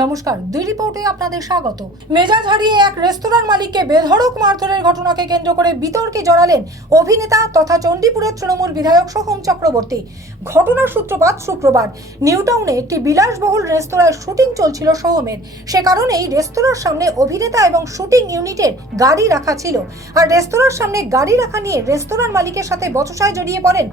নমস্কার, দুই রিপোর্টে আপনাদের স্বাগত। মেজাজ হারিয়ে এক রেস্তোরাঁর মালিককে বেধড়ক মারধরের ঘটনাকে কেন্দ্র করে বিতর্কে জড়ালেন অভিনেতা তথা চণ্ডীপুরের তৃণমূল বিধায়ক সোহম চক্রবর্তী। ঘটনার সূত্রপাত শুক্রবার। নিউটাউনে একটি বিলাসবহুল রেস্তোরাঁয় শুটিং চলছিল সোহমের। সে কারণেই রেস্তোরাঁর সামনে অভিনেতা এবং শুটিং ইউনিটের গাড়ি রাখা ছিল। আর রেস্তোরাঁর সামনে গাড়ি রাখা নিয়ে রেস্তোরাঁর মালিকের সাথে বচসায় জড়িয়ে পড়েন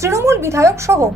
তৃণমূল বিধায়ক সোহম।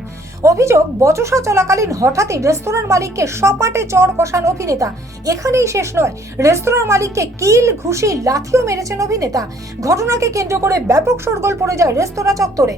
অভিযোগ, বচসা চলাকালীন হঠাৎই রেস্তোরাঁর মালিককে সপাটে চড় কষান অভিনেতা। এখানেই শেষ নয়। রেস্তোরাঁ মালিককে কিল, ঘুষি, লাথিও মেরেছেন অভিনেতা। ঘটনাকে কেন্দ্র করে ব্যাপক সরগোল পড়ে যায় রেস্তোরাঁ চত্বরে।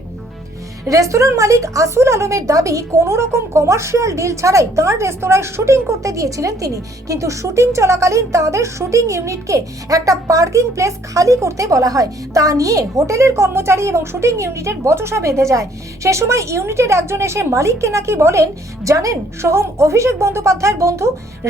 রেস্তোরাঁর মালিক আসুল আলমের দাবি, কোনো রকম কমার্শিয়াল ডিল ছাড়াই তার রেস্তোরাঁয় শুটিং করতে দিয়েছিলেন তিনি। কিন্তু শুটিং চলাকালীন তাদের শুটিং ইউনিটকে একটা পার্কিং প্লেস খালি করতে বলা হয়। তা নিয়ে হোটেলের কর্মচারী এবং শুটিং ইউনিটের বচসা বেঁধে যায়। সে সময় ইউনিটের একজন এসে মালিককে নাকি বলেন, জানেন, সোহম, অভিষেক বন্দ্যোপাধ্যায়ের বন্ধু।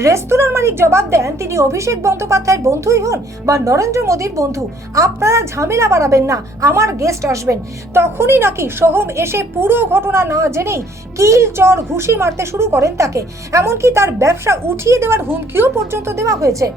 রেস্তোরাঁর মালিক জবাব দেন, তিনি অভিষেক বন্দ্যোপাধ্যায়ের বন্ধুই হন বা নরেন্দ্র মোদীর বন্ধু। আপনারা ঝামেলা বাড়াবেন না, আমার গেস্ট আসবেন। তখনই নাকি সোহম এসে পুরো ঘটনা না জেনেই কিল চর ঘুষি মারতে শুরু করেন তাকে। এমনকি তার ব্যবসা উঠিয়ে দেওয়ার হুমকিও পর্যন্ত দেওয়া হয়েছে।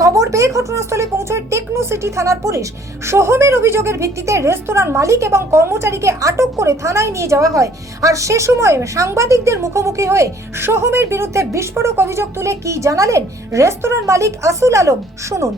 খবর পেয়ে ঘটনাস্থলে পৌঁছয় টেকনো সিটি থানার পুলিশ। সোহমের অভিযোগের ভিত্তিতে রেস্তোরাঁর মালিক এবং কর্মচারীকে আটক করে থানায় নিয়ে যাওয়া হয়। আর সে সময় সাংবাদিকদের মুখোমুখি হয়ে সোহমের বিরুদ্ধে বিস্ফোরক অভিযোগ তুলে কি জানালেন রেস্তোরাঁর মালিক আসুল আলম শুনুন।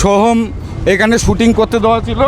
সোহম এখানে শুটিং করতে দেওয়া ছিল।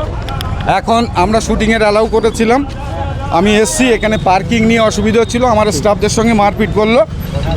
এখন আমরা শুটিংয়ের অ্যালাউ করেছিলাম। আমি এসছি এখানে পার্কিং নিয়ে অসুবিধা হচ্ছিল আমার স্টাফদের সঙ্গে মারপিট করল।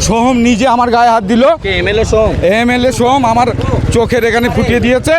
সোহম নিজে আমার গায়ে হাত দিল। এমএলএ সোম এমএলএ সোহম আমার চোখের এখানে ফুটিয়ে দিয়েছে।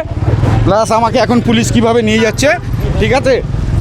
প্লাস আমাকে এখন পুলিশ কীভাবে নিয়ে যাচ্ছে ঠিক আছে?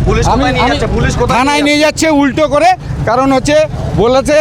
পুলিশ আমি নিয়ে যাচ্ছে? পুলিশ থানায় নিয়ে নিয়ে যাচ্ছে উল্টো করে কারণ হচ্ছে বলেছে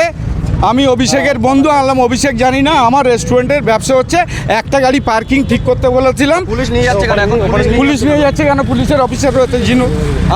আমি অভিষেকের বন্ধু আনলাম অভিষেক জানি না আমার রেস্টুরেন্টের ব্যবসা হচ্ছে একটা গাড়ি পার্কিং ঠিক করতে বলেছিলাম। পুলিশ নিয়ে যাচ্ছে কেন এখন? পুলিশ নিয়ে যাচ্ছে কেন? পুলিশের অফিসার রয়েছে জিনু।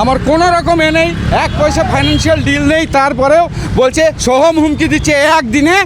আমার কোনো রকম এ নেই এক পয়সা ফাইন্যান্সিয়াল ডিল নেই তারপরেও বলছে সোহম হুমকি দিচ্ছে একদিনে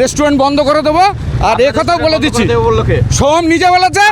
রেস্টুরেন্ট বন্ধ করে দেবো। আর এ কথাও বলে দিচ্ছি। সোহম নিজে বলেছে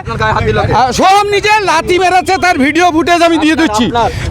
সোহম নিজে লাথি মেরেছে তার ভিডিও ফুটেজ আমি দিয়ে দিচ্ছি।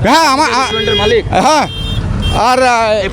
হ্যাঁ আমার হ্যাঁ। আর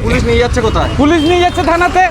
পুলিশ নিয়ে যাচ্ছে কোথায়? পুলিশ নিয়ে যাচ্ছে থানাতে।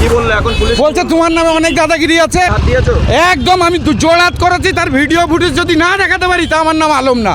কি বলল এখন পুলিশ? বলছে তোমার নামে অনেক দাদাগিরি আছে। একদম আমি জোড়াত করেছি তার ভিডিও ফুটেজ যদি না দেখাতে পারি তা আমার নাম আলম না।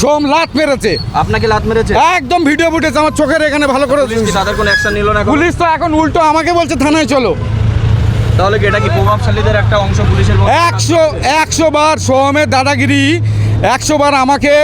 সোম লাত মেরেছে। আপনাকে লাত মেরেছে? একদম ভিডিও ফুটেজ আমার চোখের এখানে ভালো করে তাদের কোনো অ্যাকশন নিল না? পুলিশ তো এখন উল্টো আমাকে বলছে থানায় চলো। তাহলে কি এটা কি প্রভাবশালীদের একটা অংশ পুলিশের একশো একশো বার সোহমের দাদাগিরি একশো বার আমাকে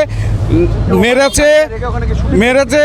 মেরেছে মেরেছে।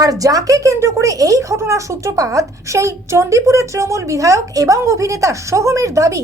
আর যাকে কেন্দ্র করে এই ঘটনার সূত্রপাত, সেই চণ্ডীপুরের তৃণমূল বিধায়ক এবং অভিনেতা সোহমের দাবি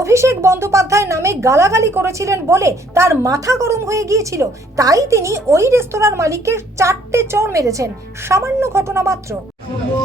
অভিষেক বন্দ্যোপাধ্যায় নামে গালাগালি করেছিলেন বলে তার মাথা গরম হয়ে গিয়েছিল। তাই তিনি ওই রেস্তোরাঁর মালিককে চারটে চড় মেরেছেন। সামান্য ঘটনা মাত্র।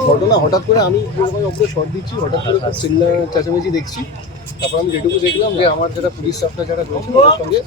ঘটনা হঠাৎ করে আমি দিচ্ছি, হঠাৎ করে চেঁচামেচি দেখছি। তারপর আমি যেটুকু দেখলাম যে আমার যারা পুলিশ স্টাফরা যারা রয়েছে ওদের সঙ্গে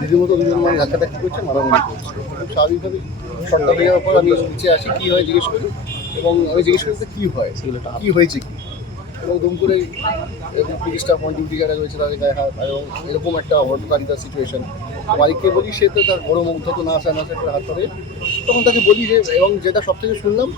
রীতিমতো দুজন মানে ধাক্কাধাক্কি করছে, মারামারি করছে। স্বাভাবিকভাবে শটটা হয়ে যাওয়ার পর আমি নিচে আসি, কী হয় জিজ্ঞেস করি এবং আমি জিজ্ঞেস করি যে কী হয়, কী হয়েছে কি? এবং দুম এবং পুলিশ স্টাফ অন ডিউটি যারা রয়েছে, তাদের গায়ে হাত, এবং এরকম একটা হটকারিতার সিচুয়েশন মালিককে বলি, সে তো তার বড় মুগ্ধ তো নাচা নাচা করে হাত ধরে। তখন তাকে বলি যে, এবং যেটা সব থেকে শুনলাম,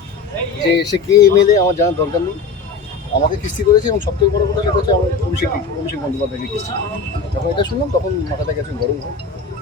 যে সে কে এমএলএ আমার জানার দরকার নেই। আমাকে কিস্তি করেছে এবং সবথেকে বড় কথা সেটা হচ্ছে আমার অভিষেক অভিষেক বন্দ্যোপাধ্যায়কে কিস্তি। যখন এটা শুনলাম তখন মাথাটা গেছে গরম হয়।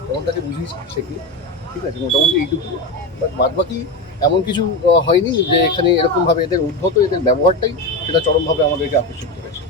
তখন তাকে বুঝিয়েছি সে কি? ঠিক আছে মোটামুটি এইটুকু। বাট বাদ বাকি এমন কিছু হয়নি যে এখানে এরকমভাবে এদের উদ্ভূত এদের ব্যবহারটাই সেটা চরমভাবে আমাদেরকে আকর্ষণ করেছে।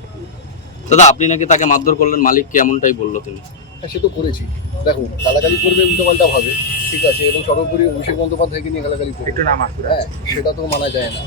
দাদা আপনি নাকি তাকে মারধর করলেন? মালিককে এমনটাই বলল তিনি। হ্যাঁ সে তো করেছি। দেখো গালাগালি করবে উল্টোপাল্টা ভাবে ঠিক আছে এবং সর্বোপরি অভিষেক বন্দ্যোপাধ্যায়কে নিয়ে গালাগালি করবে। একটু নাম হ্যাঁ সেটা তো মানা যায় না।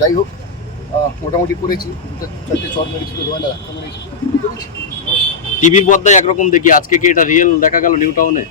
যাই হোক মোটামুটি করেছি। চারটে চর মেরেছিল দোকানটা ধাক্কা মেরেছি করেছি টিভির পর্দায় একরকম দেখি আজকে কি এটা রিয়েল দেখা গেল নিউ টাউনে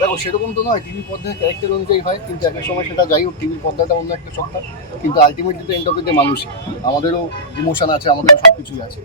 দেখো সেরকম তো নয় টিভি পর্দায় ক্যারেক্টার অনুযায়ী হয় কিন্তু এক এক সময় সেটা যাই হোক টিভির পর্দাটা অন্য একটা সত্তা কিন্তু আলটিমেটলি তো এন্ড অফ দ্য মানুষই। আমাদেরও ইমোশন আছে আমাদেরও সব কিছুই আছে।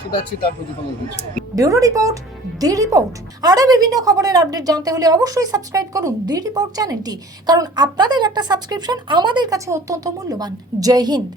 সেটা হচ্ছে তার প্রতিফলন হচ্ছে ব্যুরো রিপোর্ট দি রিপোর্ট। আরও বিভিন্ন খবরের আপডেট জানতে হলে অবশ্যই সাবস্ক্রাইব করুন দি রিপোর্ট চ্যানেলটি কারণ আপনাদের একটা সাবস্ক্রিপশন আমাদের কাছে অত্যন্ত মূল্যবান। জয় হিন্দ।